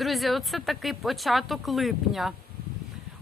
Друзі, оце такий початок липня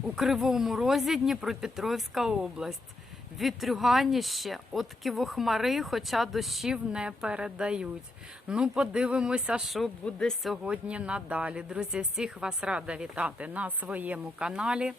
у Кривому Розі, Дніпропетровська область. Вітрюганіще, от кивохмари, хоча дощів не передають. Ну, подивимося, що буде сьогодні надалі. Друзі, всіх вас рада вітати на своєму каналі.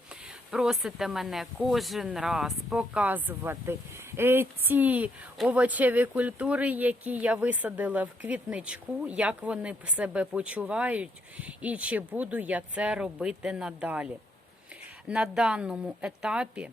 Просите мене кожен раз показувати е, ті овочеві культури, які я висадила в квітничку, як вони себе почувають і чи буду я це робити надалі. На даному етапі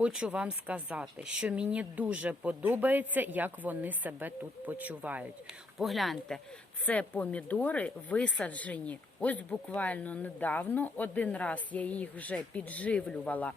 хочу вам сказати, що мені дуже подобається, як вони себе тут почувають. Погляньте, це помідори висаджені ось буквально недавно. Один раз я їх вже підживлювала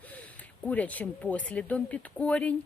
курячим послідом під корінь.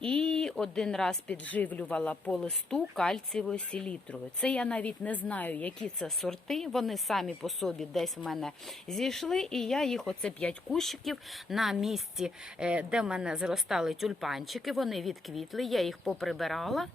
І один раз підживлювала по листу кальцієвою селітрою. Це я навіть не знаю, які це сорти. Вони самі по собі десь в мене зійшли, і я їх оце п'ять кущиків на місці, е, де в мене зростали тюльпанчики. Вони відквітли, я їх поприбирала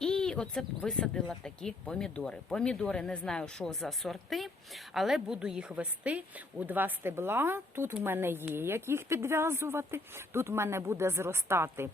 і оце висадила такі помідори. Помідори не знаю, що за сорти, але буду їх вести у два стебла. Тут в мене є як їх підв'язувати. Тут в мене буде зростати.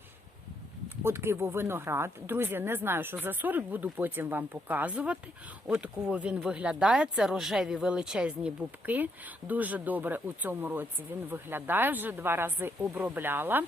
От киво виноград. Друзі, не знаю, що за сорт, буду потім вам показувати. От кого він виглядає. Це рожеві величезні бубки. Дуже добре у цьому році він виглядає. Вже два рази обробляла.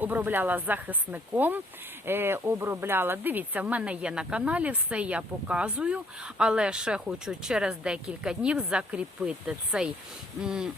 Обробляла захисником. Е, обробляла. Дивіться, в мене є на каналі, все я показую, але ще хочу через декілька днів закріпити цей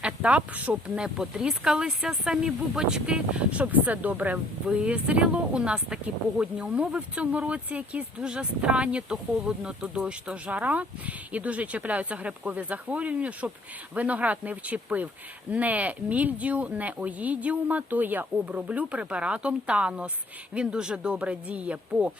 етап, щоб не потріскалися самі бубочки, щоб все добре визріло. У нас такі погодні умови в цьому році, якісь дуже странні, то холодно, то дощ, то жара. І дуже чіпляються грибкові захворювання, щоб виноград не вчепив не мільдію, не оїдіума, то я оброблю препаратом Танос. Він дуже добре діє по.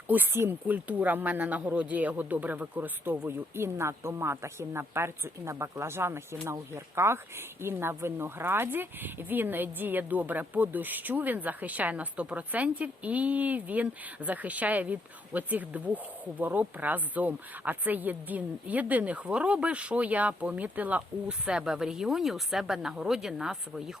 Усім культурам в мене на городі я його добре використовую і на томатах, і на перцю, і на баклажанах, і на огірках, і на винограді. Він діє добре по дощу, він захищає на 100% і він захищає від оцих двох хвороб разом. А це єдин, єдині хвороби, що я помітила у себе в регіоні, у себе на городі на своїх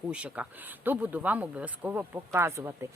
кущиках. То буду вам обов'язково показувати.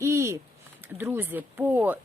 І Друзі, по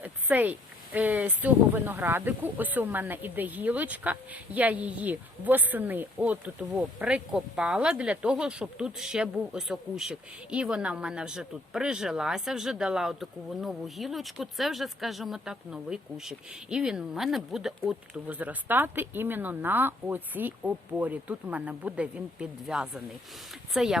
цей е, з цього виноградику, ось у мене іде гілочка. Я її восени отут во прикопала для того, щоб тут ще був ось окущик. І вона в мене вже тут прижилася, вже дала таку нову гілочку. Це вже, скажімо так, новий кущик. І він у мене буде отут зростати іменно на оцій опорі. Тут у мене буде він підв'язаний. Це я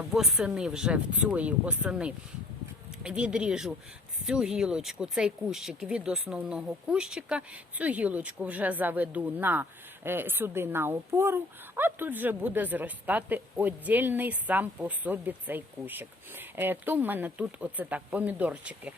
восени вже в цієї осени Відріжу цю гілочку, цей кущик від основного кущика. Цю гілочку вже заведу на, е, сюди на опору, а тут вже буде зростати отдільний сам по собі цей кущик. Е, то в мене тут оце так, помідорчики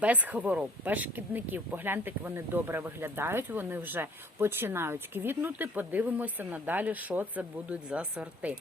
без хвороб, без шкідників. Погляньте, як вони добре виглядають. Вони вже починають квітнути. Подивимося надалі, що це будуть за сорти.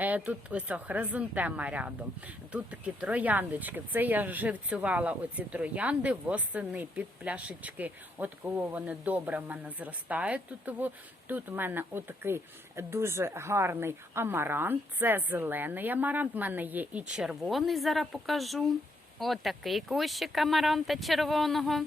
Е, Тут ось о, хризантема рядом. Тут такі трояндочки. Це я живцювала оці троянди восени під пляшечки. От коли вони добре в мене зростають. Тут, тут в мене отакий дуже гарний амарант. Це зелений амарант. У мене є і червоний, зараз покажу. Отакий кущик амаранта червоного.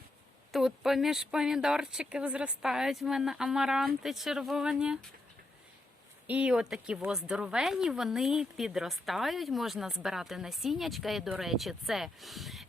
Тут поміж помідорчиків зростають в мене амаранти червоні. І от такі воздоровені, вони підростають, можна збирати насіннячка. І, до речі, це,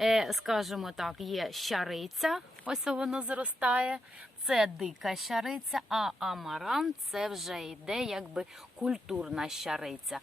е, скажімо так, є щариця, ось воно зростає. Це дика щариця, а амарант це вже йде якби культурна щариця.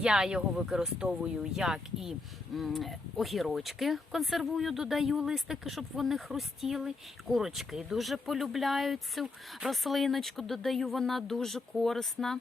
Я його використовую як і огірочки консервую, додаю листики, щоб вони хрустіли. Курочки дуже полюбляють цю рослиночку, додаю, вона дуже корисна.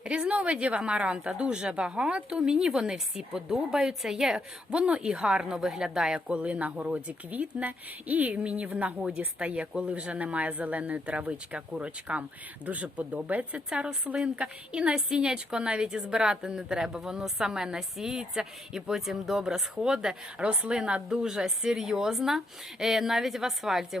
Різновидів амаранта дуже багато. Мені вони всі подобаються. Є, воно і гарно виглядає, коли на городі квітне, і мені в нагоді стає, коли вже немає зеленої травички, а курочкам дуже подобається ця рослинка. І насіннячко навіть і збирати не треба, воно саме насіється і потім добре сходить. Рослина дуже серйозна, е, навіть в асфальті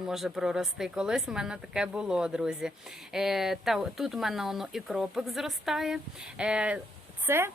може прорости. Колись в мене таке було, друзі. Е, тут в мене воно і кропик зростає. Е, Це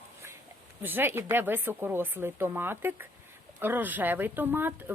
вже іде високорослий томатик. Рожевий томат, е,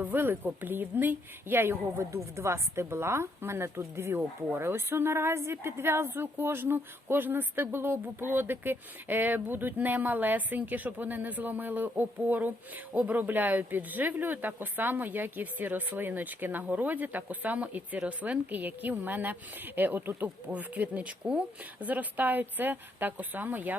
великоплідний. Я його веду в два стебла. У мене тут дві опори. Ось наразі підв'язую кожну, кожне стебло, бо плодики е, будуть не малесенькі, щоб вони не зломили опору. Обробляю, підживлюю, так само, як і всі рослиночки на городі, так само і ці рослинки, які в мене е, отут в квітничку зростають. Це так само я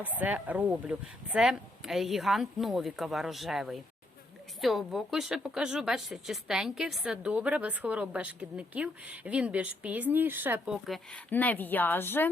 все роблю. Це гігант Новікова рожевий. З цього боку ще покажу, бачите, чистенький, все добре, без хвороб, без шкідників. Він більш пізній, ще поки не в'яже.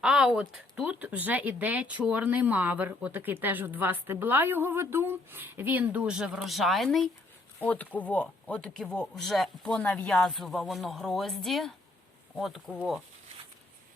А от тут вже іде чорний мавр. Отакий теж в два стебла його веду. Він дуже врожайний. От кого, от кого вже понав'язував воно грозді. От кого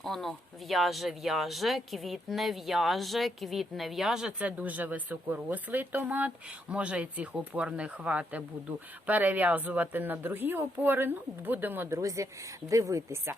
Оно в'яже, в'яже, квітне, в'яже, квітне, в'яже. Це дуже високорослий томат. Може, і цих опор не хвате, буду перев'язувати на другі опори. Ну, будемо, друзі, дивитися.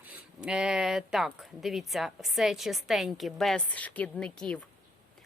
Е, так, дивіться, все чистеньке, без шкідників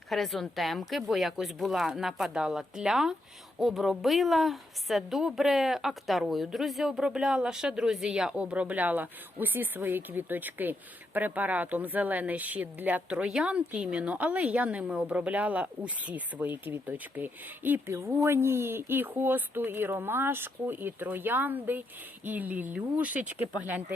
хризантемки, бо якось була нападала тля, обробила, все добре, актарою, друзі, обробляла. Ще, друзі, я обробляла усі свої квіточки препаратом зелений щит для троянд іменно, але я ними обробляла усі свої квіточки. І півонії, і хосту, і ромашку, і троянди, і лілюшечки. Погляньте,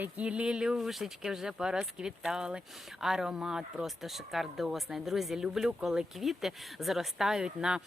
які лілюшечки вже порозквітали. Аромат просто шикардосний. Друзі, люблю, коли квіти зростають на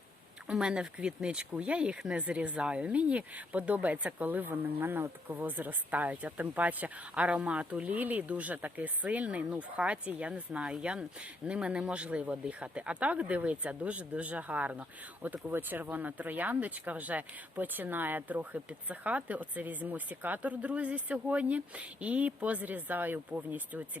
у мене в квітничку, я їх не зрізаю. Мені подобається, коли вони в мене такого зростають. А тим паче аромат у лілії дуже такий сильний. Ну в хаті я не знаю, я ними неможливо дихати. А так дивиться дуже-дуже гарно. Отакова червона трояндочка вже починає трохи підсихати. Оце візьму сікатор, друзі, сьогодні, і позрізаю повністю ці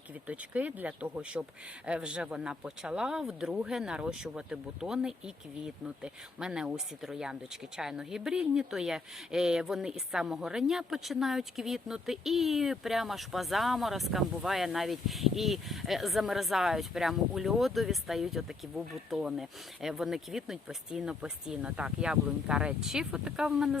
квіточки для того, щоб е, вже вона почала вдруге нарощувати бутони і квітнути. Мене усі трояндочки чайно гібридні, то є, е, вони із самого рання починають квітнути, і прямо аж по заморозкам буває навіть і е, замерзають прямо у льодові, стають отакі бутони. Е, Вони квітнуть постійно, постійно. Так, яблунька Red Chief отака в мене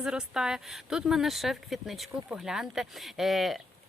зростає. Тут в мене ще в квітничку, погляньте.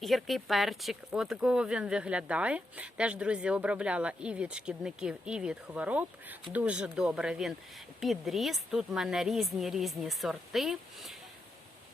Гіркий перчик, отакого він виглядає. Теж, друзі, обробляла і від шкідників, і від хвороб. Дуже добре він підріс. Тут в мене різні різні сорти.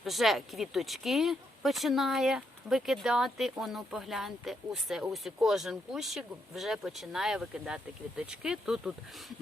Вже квіточки починає викидати. Оно погляньте, усе, усе, кожен кущик вже починає викидати квіточки. Тут, тут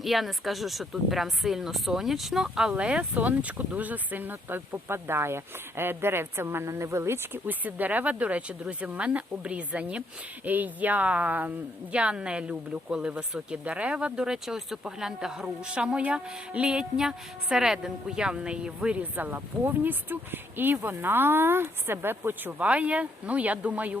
я не скажу, що тут прям сильно сонячно, але сонечко дуже сильно попадає. Е, Деревця в мене невеличкі. Усі дерева, до речі, друзі, в мене обрізані. Е, Я, я не люблю, коли високі дерева. До речі, ось погляньте, груша моя літня. Серединку я в неї вирізала повністю, і вона себе почуває. Ну, я думаю,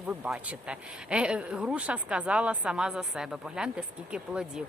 ви бачите. Е, е, Груша сказала сама за себе. Погляньте, скільки плодів.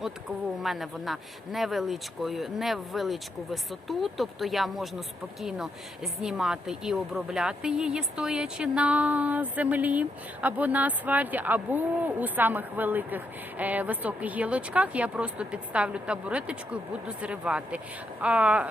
От у мене вона невеличкою, не в величку висоту, тобто я можу спокійно знімати і обробляти її, стоячи на землі або на асфальті, або у самих великих е, високих гілочках я просто підставлю табуреточку і буду зривати. А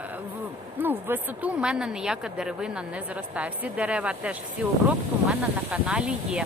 ну, в висоту в мене ніяка деревина не зростає. Всі дерева теж, всі обробки у мене на каналі є.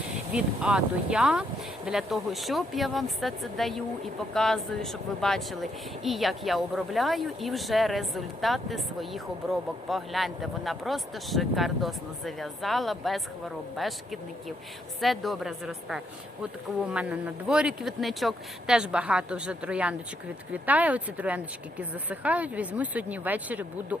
Від А до Я для того, щоб я вам все це даю і показую, щоб ви бачили, і як я обробляю, і вже результати своїх обробок. Погляньте, вона просто шикардосно зав'язала, без хвороб, без шкідників. Все добре зростає. От у мене на дворі квітничок. Теж багато вже трояндочок відквітає. Оці трояндочки, які засихають, візьму сьогодні ввечері, буду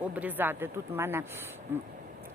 обрізати. Тут у мене.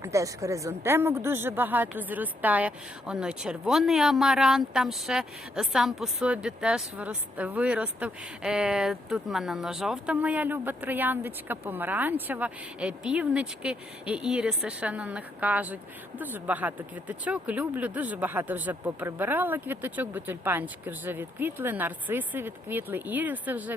Теж хризантемок дуже багато зростає. Воно червоний амарант там ще сам по собі теж вирос- виростив. Е, Тут в мене ну, жовта моя люба трояндочка, помаранчева, е, півнички, іриси ще на них кажуть. Дуже багато квіточок, люблю, дуже багато вже поприбирала квіточок, бо тюльпанчики вже відквітли, нарциси відквітли, іриси вже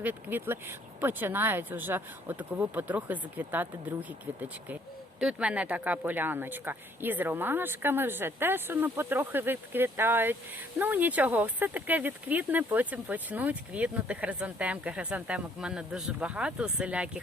відквітли. Починають вже отаково потрохи заквітати другі квіточки. Тут в мене така поляночка із ромашками, вже теж воно потрохи відквітають. Ну нічого, все таке відквітне, потім почнуть квітнути хризантемки. Хризантемок в мене дуже багато, усіляких,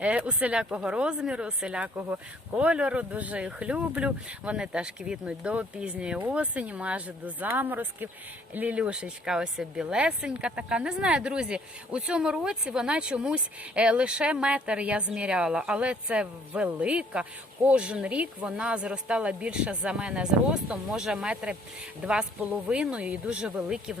е, усілякого розміру, усілякого кольору. Дуже їх люблю. Вони теж квітнуть до пізньої осені, майже до заморозків. Лілюшечка ось білесенька така. Не знаю, друзі, у цьому році вона чомусь е, лише метр я зміряла, але це велика. Кожен рік вона зростала більше за мене зростом, може метри два з половиною, і дуже великі в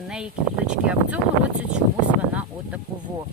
неї квіточки. А в цьому році чомусь вона отаково.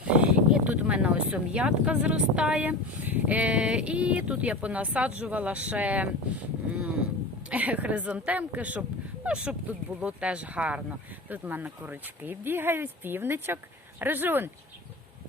І тут в мене ось м'ятка зростає. Е, і тут я понасаджувала ще. Хризантемки, щоб, ну, щоб тут було теж гарно. Тут в мене курочки бігають, півничок. Рижун,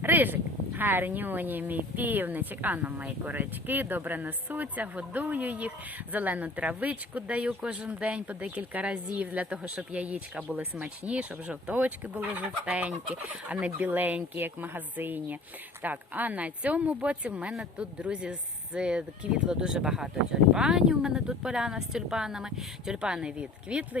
Рижик, гарнюні мій півничок. А ну мої курочки добре несуться, годую їх, зелену травичку даю кожен день по декілька разів для того, щоб яєчка були смачні, щоб жовточки були жовтенькі, а не біленькі, як в магазині. Так, а на цьому боці в мене тут, друзі, з квітло дуже багато тюльпанів. У мене тут поляна з тюльпанами. Тюльпани відквітли,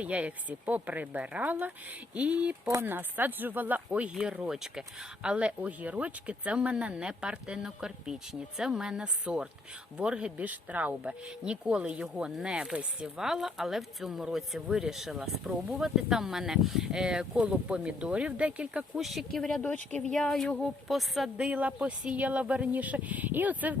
я їх всі поприбирала і понасаджувала огірочки. Але огірочки це в мене не партенокарпічні, це в мене сорт Боргебіштраубе. Ніколи його не висівала, але в цьому році вирішила спробувати. Там в мене е, коло помідорів, декілька кущиків, рядочків. Я його посадила, посіяла верніше. І оце в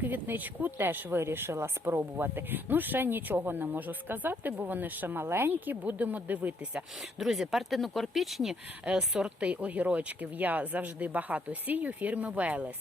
квітничку теж вирішила спробувати. Ну, ще нічого не можу сказати, бо вони ще маленькі, будемо дивитися. Друзі, партенокорпічні е, сорти огірочків я завжди багато сію фірми Велес,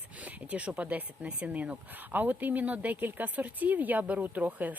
ті, що по 10 насінинок. А от іменно декілька сортів я беру трохи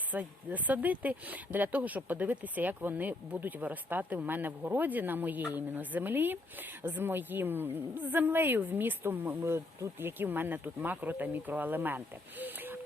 садити для того, щоб подивитися, як вони будуть виростати в мене в городі на моїй іменно землі, з моїм землею, вмістом тут, які в мене тут макро та мікроелементи.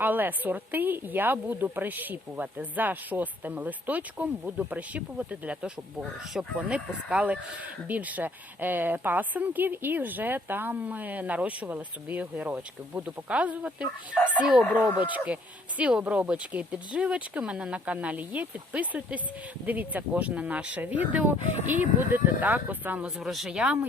Але сорти я буду прищіпувати за шостим листочком, буду прищіпувати для того, щоб, щоб вони пускали більше е, пасинків і вже там е, нарощували собі огірочки. Буду показувати всі обробочки, всі обробочки і підживочки. У мене на каналі є. Підписуйтесь, дивіться кожне наше відео і будете так само з врожаями,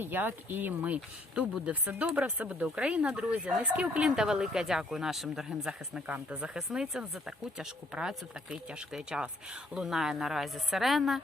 як і ми. Тут буде все добре, все буде Україна, друзі. Низький уклін та велике дякую нашим дорогим захисникам та захисницям за таку тяжку працю, такий тяжкий час. Лунає наразі сирена.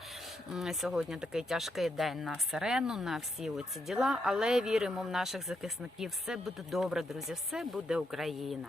Сьогодні такий тяжкий день на сирену, на всі оці діла. Але віримо в наших захисників. Все буде добре, друзі. Все буде Україна.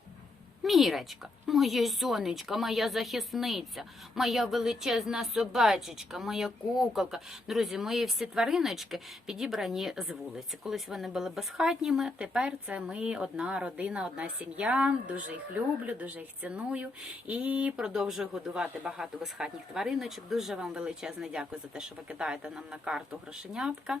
Мірочка, моє сонечко, моя захисниця, моя величезна собачечка, моя куколка. Друзі, мої всі твариночки підібрані з вулиці. Колись вони були безхатніми, тепер це ми одна родина, одна сім'я. Дуже їх люблю, дуже їх ціную і продовжую годувати багато безхатніх твариночок. Дуже вам величезне дякую за те, що ви кидаєте нам на карту грошенятка.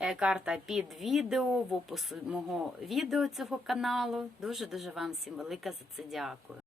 Е, Карта під відео в опису мого відео цього каналу. Дуже дуже вам всім велике за це дякую.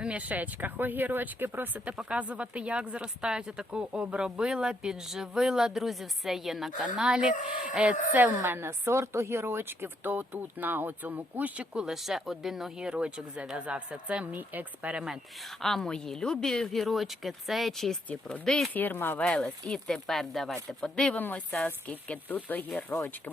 В мішечках огірочки просите показувати, як зростають. Отаку обробила, підживила. Друзі, все є на каналі. Е, Це в мене сорт огірочків. То тут на оцьому кущику лише один огірочок зав'язався. Це мій експеримент. А мої любі огірочки це чисті пруди, фірма Велес. І тепер давайте подивимося, скільки тут огірочків.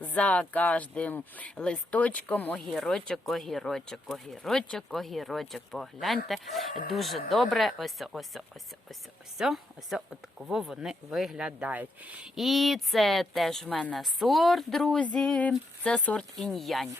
За кожним листочком огірочок, огірочок, огірочок, огірочок. Погляньте, дуже добре. Ось, ось, ось, ось, ось, ось, отаково вони виглядають. І це теж в мене сорт, друзі. Це сорт інь-янь.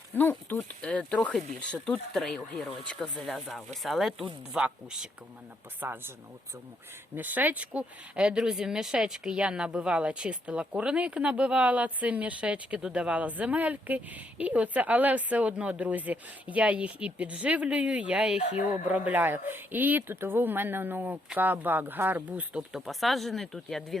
Ну, тут е, трохи більше, тут три огірочка зав'язалося, але тут два кущики в мене посаджено у цьому мішечку. Е, друзі, мішечки я набивала, чистила курник, набивала цим мішечки, додавала земельки. І оце, але все одно, друзі, я їх і підживлюю, я їх і обробляю. І тут в мене ну, кабак, гарбуз, тобто посаджений. Тут я дві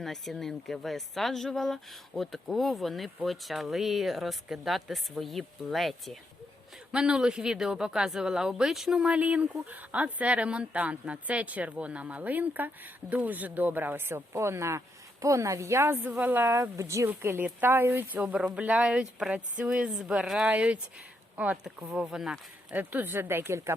насінинки висаджувала. Отаку вони почали розкидати свої плеті. В минулих відео показувала обичну малинку, а це ремонтантна. Це червона малинка. Дуже добра. Ось пона, понав'язувала, бджілки літають, обробляють, працюють, збирають. От вона. Е, Тут вже декілька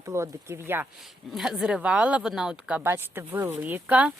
плодиків я зривала. Вона така, бачите, велика,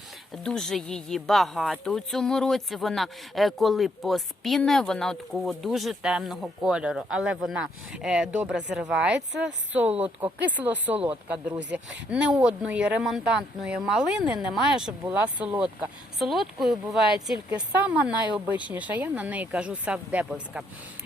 дуже її багато у цьому році. Вона, е, коли поспіне, вона такого дуже темного кольору, але вона е, добре зривається, солодко, кисло-солодка, друзі. Не одної ремонтантної малини немає, щоб була солодка. Солодкою буває тільки сама найобичніша. Я на неї кажу савдеповська.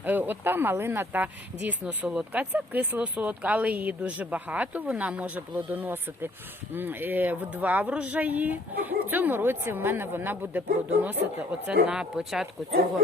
Ота малина та дійсно солодка. Ця кисло-солодка, але її дуже багато. Вона може плодоносити е, в два врожаї. В цьому році в мене вона буде плодоносити оце на початку цього.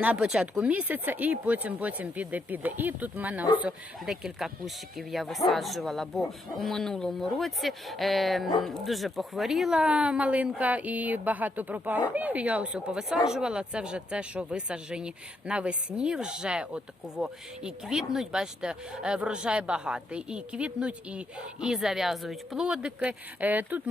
На початку місяця і потім потім піде, піде. І тут в мене ось декілька кущиків я висаджувала, бо у минулому році е, дуже похворіла малинка і багато пропало. І я ось повисаджувала. Це вже те, що висаджені навесні, вже отакого і квітнуть. Бачите, е, врожай багатий. І квітнуть, і, і зав'язують плодики. Е, тут в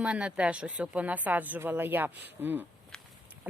мене теж ось понасаджувала я.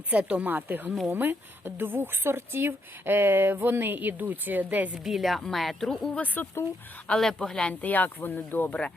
Це томати гноми двох сортів. Е, Вони йдуть десь біля метру у висоту, але погляньте, як вони добре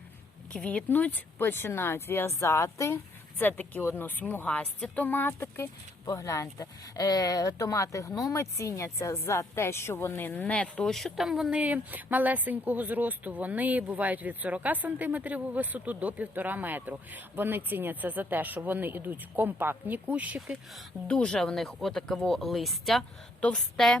квітнуть, починають в'язати. Це такі односмугасті томатики. Погляньте, е, томати гноми ціняться за те, що вони не то, що там вони малесенького зросту. Вони бувають від 40 см у висоту до 1,5 метру. Вони ціняться за те, що вони йдуть компактні кущики, дуже в них отаково листя товсте.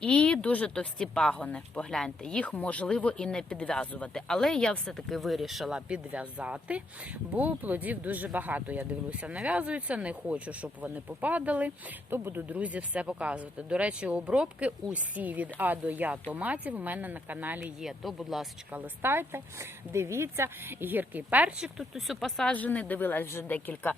І дуже товсті пагони. Погляньте, їх можливо і не підв'язувати. Але я все-таки вирішила підв'язати, бо плодів дуже багато. Я дивлюся, нав'язуються, не хочу, щоб вони попадали. То буду, друзі, все показувати. До речі, обробки усі від А до Я томатів у мене на каналі є. То, будь ласка, листайте, дивіться. Гіркий перчик тут усю посаджений. Дивилась вже декілька,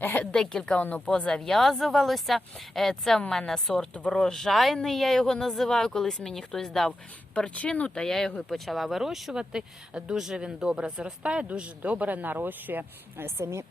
е, декілька воно позав'язувалося. Е, Це в мене сорт врожайний, я його називаю. Колись мені хтось дав перчину, та я його і почала вирощувати. Дуже він добре зростає, дуже добре нарощує е, самі.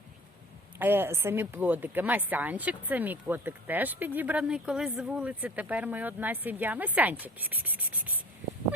е, Самі плодики. Масянчик, це мій котик теж підібраний колись з вулиці. Тепер ми одна сім'я. Масянчик.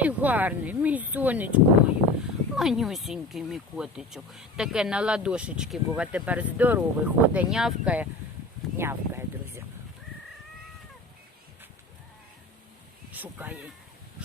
Мій гарний, мій сонечко моє. Манюсінький мій котичок. Таке на ладошечки був, а тепер здоровий. Ходить, нявкає. Нявкає, друзі. Шукає,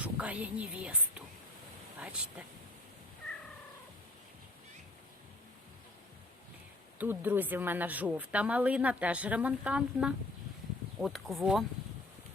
шукає невесту. Бачите? Тут, друзі, в мене жовта малина, теж ремонтантна. От кво.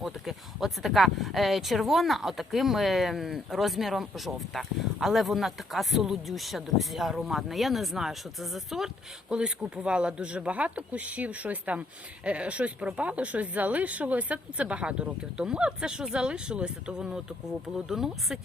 Отаке. Оце така е, червона, отаким е, розміром жовта. Але вона така солодюща, друзі, ароматна. Я не знаю, що це за сорт. Колись купувала дуже багато кущів, щось там, е, щось пропало, щось залишилося. Ну, Це багато років тому. А це, що залишилося, то воно такого плодоносить.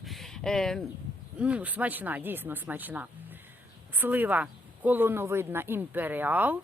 Ну, смачна, дійсно смачна. Слива колоновидна імперіал.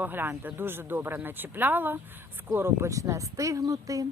Погляньте, дуже добре начіпляла, скоро почне стигнути.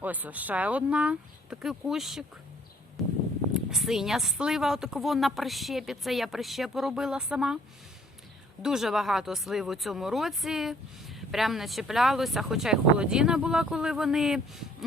Ось ось ще одна такий кущик. Синя слива, отакого на прищепі. Це я прищепу робила сама. Дуже багато слив у цьому році. Прям начіплялося, хоча й холодіна була, коли вони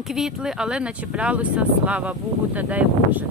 квітли, але начіплялося, слава Богу, та дай Боже.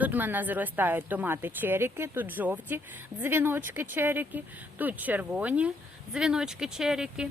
Тут в мене зростають томати черіки, тут жовті дзвіночки черіки, тут червоні дзвіночки черіки.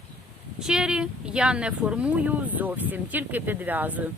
Чері я не формую зовсім, тільки підв'язую.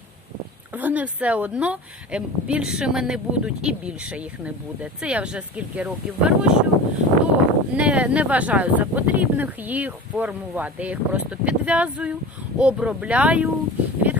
Вони все одно ем, більшими не будуть і більше їх не буде. Це я вже скільки років вирощую, то не, не вважаю за потрібних їх формувати. Я їх просто підв'язую, обробляю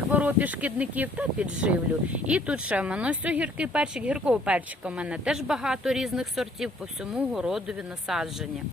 хвороб і шкідників та підживлю. І тут ще в мене ось огірки перчик, гіркового перчика в мене теж багато різних сортів по всьому городові насаджені.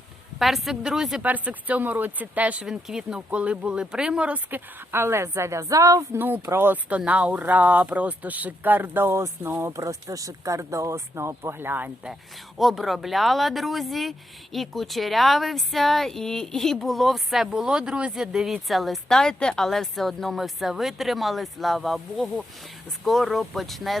Персик, друзі, персик в цьому році теж він квітнув, коли були приморозки, але зав'язав ну просто на ура, просто шикардосно, просто шикардосно. Погляньте. Обробляла, друзі, і кучерявився, і, і було все було, друзі. Дивіться, листайте, але все одно ми все витримали. Слава Богу, скоро почне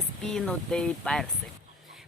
спінути персик.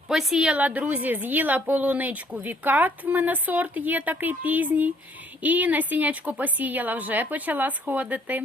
Посіяла, друзі, з'їла полуничку Вікат. В мене сорт є такий пізній. І насіннячко посіяла, вже почала сходити.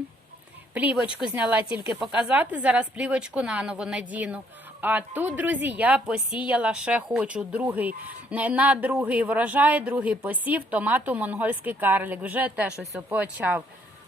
Плівочку зняла тільки показати. Зараз плівочку наново надіну. А тут, друзі, я посіяла ще хочу другий на другий врожай, другий посів томату монгольський карлик. Вже теж ось почав,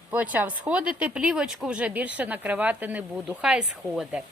почав сходити. Плівочку вже більше накривати не буду. Хай сходить.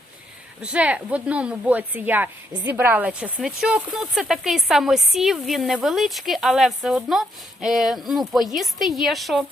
Вже в одному боці я зібрала чесничок. Ну, це такий самосів, він невеличкий, але все одно е, ну, поїсти є що.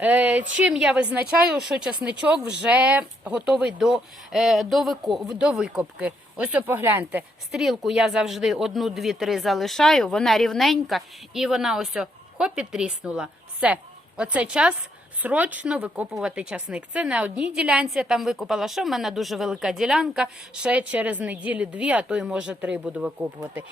Е, чим я визначаю, що чесничок вже готовий до, е, до, вико, до викопки. Ось погляньте, стрілку я завжди одну, дві, три залишаю, вона рівненька і вона ось хоп і тріснула. Все, оце час срочно викопувати часник. Це не одній ділянці я там викопала, що в мене дуже велика ділянка, ще через неділі дві, а то й може три буду викопувати.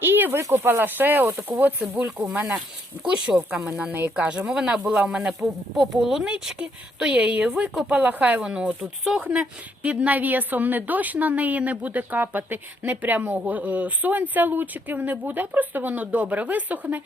І викопала ще отаку от цибульку, у мене кущовка ми на неї кажемо. Вона була у мене по, по полунички, то я її викопала, хай воно тут сохне під навісом, не дощ на неї не буде капати, не прямого е, сонця лучиків не буде, а просто воно добре висохне.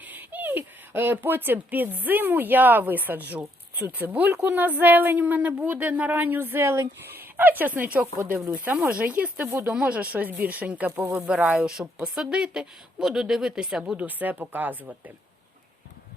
І е, потім під зиму я висаджу цю цибульку на зелень, в мене буде на ранню зелень. А часничок подивлюся, може їсти буду, може щось більшеньке повибираю, щоб посадити. Буду дивитися, буду все показувати.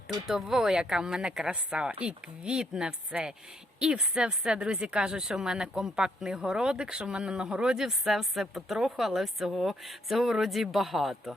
Тут ово, яка в мене краса, і квітне все. І все-все, друзі, кажуть, що в мене компактний городик, що в мене на городі все-все потроху, але всього, всього вроді багато.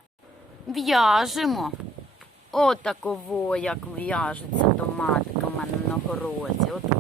В'яжемо. Отаково, як в'яжуться томатики городі. Отаково.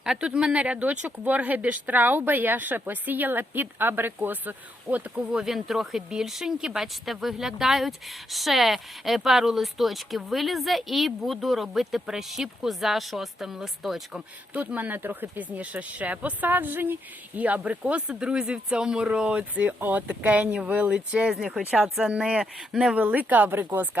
А тут в мене рядочок Воргебіштрауба, я ще посіяла під абрикосу. Отаково він трохи більшенький, бачите, виглядають. Ще е, пару листочків вилізе і буду робити прищіпку за шостим листочком. Тут в мене трохи пізніше ще посаджені. І абрикоси, друзі, в цьому році отакені величезні. Хоча це не, не велика абрикоска,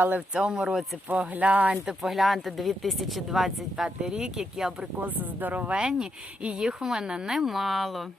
але в цьому році погляньте, погляньте, 2025 рік, які абрикоси здоровенні, і їх в мене немало.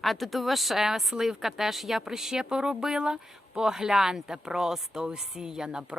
А тут у ваше сливка теж я прищепу робила. Погляньте, просто усіяна.